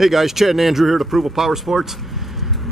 Hey guys, Chad and Andrew here at Approval Power Sports.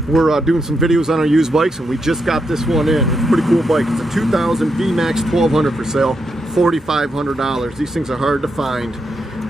We're uh, doing some videos on our used bikes and we just got this one in. It's a pretty cool bike. It's a 2000 VMAX 1200 for sale, $4,500. These things are hard to find.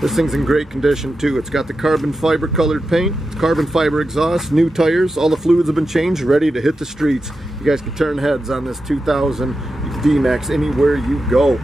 This thing's in great condition too. It's got the carbon fiber colored paint, carbon fiber exhaust, new tires, all the fluids have been changed, ready to hit the streets. You guys can turn heads on this 2000 VMAX anywhere you go.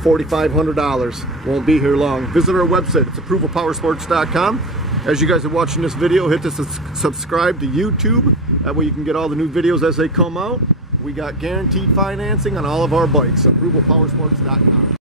$4,500. Won't be here long. Visit our website. It's approvalpowersports.com. As you guys are watching this video, hit the subscribe to YouTube. That way you can get all the new videos as they come out. We got guaranteed financing on all of our bikes. ApprovalPowersports.com.